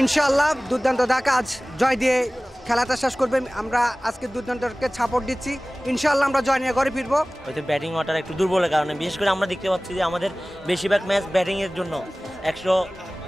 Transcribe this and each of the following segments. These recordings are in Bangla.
ইনশাআল্লাহ দুর্দান্ত ঢাকা আজ জয় দিয়ে খেলাটা শেষ করবে আমরা আজকে দুর্দান্তকে সাপোর্ট দিচ্ছি। ইনশাআল্লাহ আমরা জয় নিয়ে ঘরে ফিরবো। হয়তো ব্যাটিং অর্ডার একটু দুর্বলের কারণে। বিশেষ করে আমরা দেখতে পাচ্ছি যে আমাদের বেশিরভাগ ম্যাচ ব্যাটিংয়ের জন্য একশো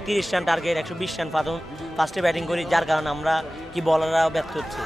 তিরিশ রান টার্গেট একশো বিশ রান ফাতুন ফার্স্টে ব্যাটিং করি যার কারণে আমরা কি বলাররাও ব্যর্থ হচ্ছে।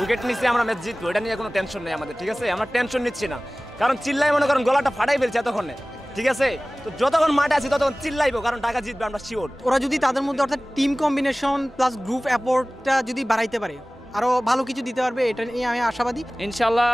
উইকেট নিচে আমরা ম্যাচ জিতবো। এটা নিয়ে কোনো টেনশন নেই আমাদের ঠিক আছে? আমরা টেনশন নিচ্ছি না। কারণ চিল্লাই মনে করেন গলাটা ফাটাই ফেলছে এতক্ষণে। ঠিক আছে? তো যতক্ষণ মাঠে আছি ততক্ষণ চিল্লাইবো কারণ টাকা জিতবে আমরা শিওর ওরা যদি তাদের মধ্যে অর্থাৎ টিম কম্বিনেশন প্লাস গ্রুপ অ্যাপোর্টটা যদি বাড়াইতে পারে আরও ভালো কিছু দিতে পারবে এটা নিয়ে আমি আশাবাদী। ইনশাল্লাহ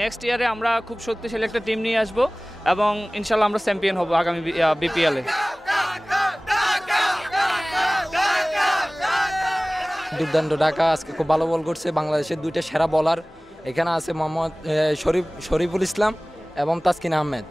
নেক্সট ইয়ারে আমরা খুব শক্তিশালী একটা টিম নিয়ে আসব এবং ইনশাল্লাহ আমরা চ্যাম্পিয়ন হব আগামী বিপিএলে দুর্দান্ত ঢাকা আজকে খুব ভালো বল করছে বাংলাদেশের দুইটা সেরা বলার এখানে আছে মোহাম্মদ শরীফ শরীফুল ইসলাম এবং তাসকিন আহমেদ।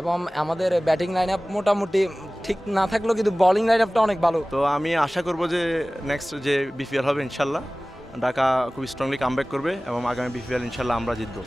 এবং আমাদের ব্যাটিং লাইন আপ মোটামুটি ঠিক না থাকলেও কিন্তু বলিং লাইন আপটা অনেক ভালো। তো আমি আশা করব যে নেক্সট যে বিপিএল হবে ইনশাল্লাহ ঢাকা খুব স্ট্রংলি কামব্যাক করবে এবং আগামী বিপিএল ইনশাল্লাহ আমরা জিতবো।